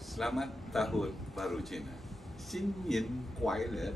Selamat Tahun Baru Cina. 新年快乐，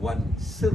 万事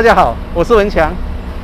大家好，我是文强。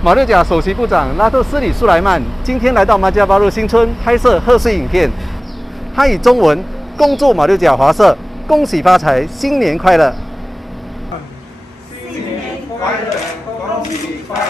马六甲首席部长拉特斯里苏莱曼今天来到马加巴路新村拍摄贺岁影片。他以中文恭祝马六甲华社恭喜发财，新年快乐。新年快乐，恭喜发财。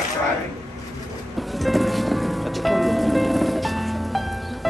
来，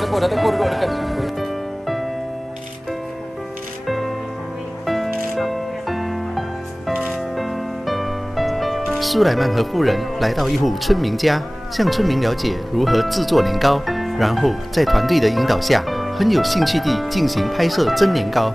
大哥，大哥，大哥苏莱曼和夫人来到一户村民家，向村民了解如何制作年糕，然后在团队的引导下，很有兴趣地进行拍摄蒸年糕。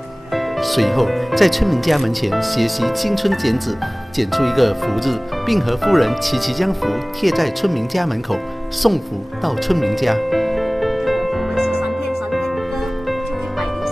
随后，在村民家门前学习新春剪纸，剪出一个福字，并和夫人齐齐将福贴在村民家门口，送福到村民家。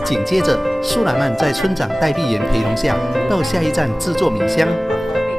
紧接着，苏莱曼在村长戴碧岩陪同下，到下一站制作米香。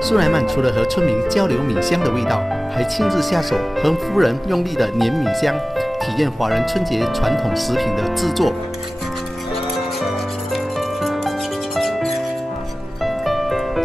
苏莱曼除了和村民交流米香的味道，还亲自下手和夫人用力的碾米香，体验华人春节传统食品的制作。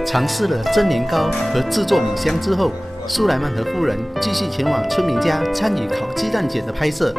尝试了蒸年糕和制作米香之后，苏莱曼和夫人继续前往村民家参与烤鸡蛋卷的拍摄。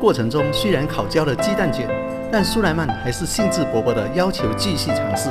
过程中虽然烤焦了鸡蛋卷，但苏莱曼还是兴致勃勃地要求继续尝试。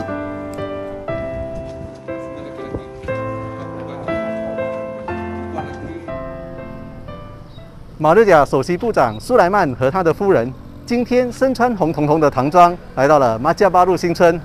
马六甲首席部长苏莱曼和他的夫人今天身穿红彤彤的唐装，来到了马加巴路新村，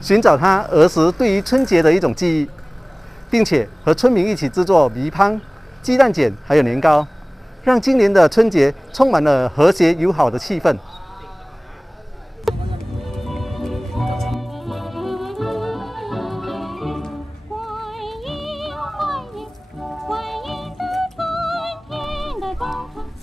寻找他儿时对于春节的一种记忆，并且和村民一起制作米汤、鸡蛋卷还有年糕，让今年的春节充满了和谐友好的气氛。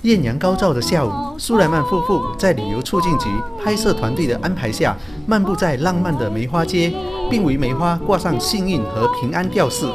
艳阳高照的下午，苏莱曼夫妇在旅游促进局拍摄团队的安排下，漫步在浪漫的梅花街，并为梅花挂上幸运和平安吊饰。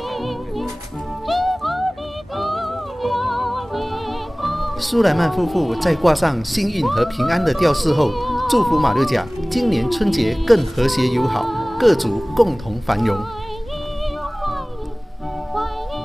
苏莱曼夫妇在挂上幸运和平安的吊饰后，祝福马六甲今年春节更和谐友好，各族共同繁荣。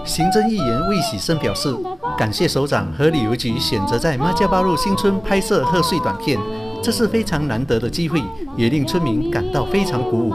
行政议员魏喜生表示，感谢首长和旅游局选择在马家巴路新村拍摄贺岁短片，这是非常难得的机会，也令村民感到非常鼓舞。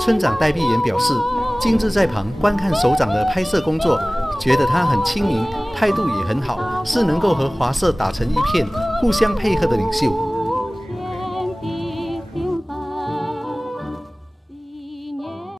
村长戴碧岩表示，今日在旁观看首长的拍摄工作，觉得他很亲民，态度也很好，是能够和华社打成一片、互相配合的领袖。